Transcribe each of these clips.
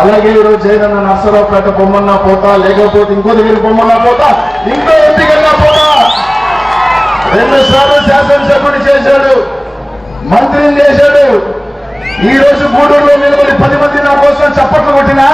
అలాగే ఈరోజు జగనన్న నర్సరావుపేట బొమ్మన్నా పోతా లేకపోతే ఇంకో దగ్గర బొమ్మన్నా పోతా ఇంకో ఎంపికన్నా పోతా. రెండు సార్లు శాసనసభ్యుడు చేశాడు మంత్రిని చేశాడు. ఈ రోజు గూడూరులో నిలబడి పది మంది నా కోసం చప్పట్లు కొట్టినా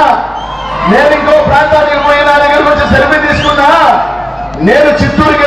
నేను ఇంకో ప్రాంతానికి పోయి నా దగ్గరకు వచ్చి సెల్ఫీ తీసుకున్నా నేను చిత్తూరుకి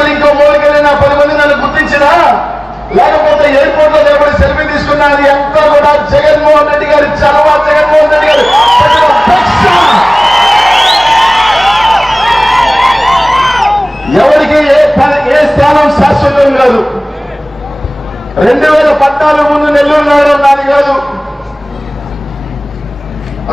రెండు వేల పద్నాలుగు ముందు నెల్లూరు నగరం నాది కాదు.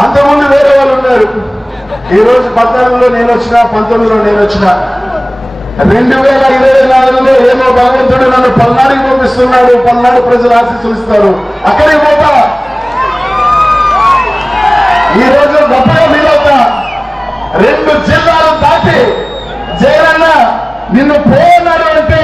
అంతకుముందు వేరే వాళ్ళు ఉన్నారు. ఈ రోజు పద్నాలుగులో నేను వచ్చిన పంతొమ్మిదిలో నేను వచ్చిన. రెండు వేల ఇరవై నాలుగులో ఏమో భగవంతుడు నన్ను పల్నాడికి పంపిస్తున్నాడు పల్నాడు ప్రజలు ఆశీస్సులు ఇస్తారు. అక్కడికి పోతా. ఈ రోజు గొప్పగా ఫీల్ రెండు జిల్లాలు దాటి జగనన్న నిన్ను పోన్నాడు అంటే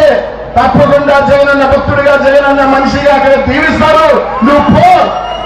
తప్పకుండా జగన్ అన్న భక్తుడిగా జగన్ అన్న మనిషిగా అక్కడ దీవిస్తారు నువ్వు పో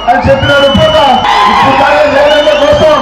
అని చెప్పినాడు పోతా. ఇప్పుడు కానీ కోసం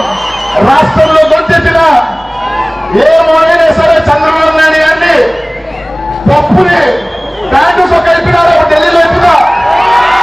రాష్ట్రంలో గొంతెత్తిన ఏమైనా సరే చంద్రబాబు నాయుడు గారిని పప్పుని ప్యాంటు సొక్క ఇప్పినారు ఢిల్లీలో ఇప్పుదా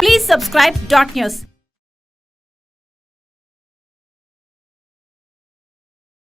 Please subscribe dot news.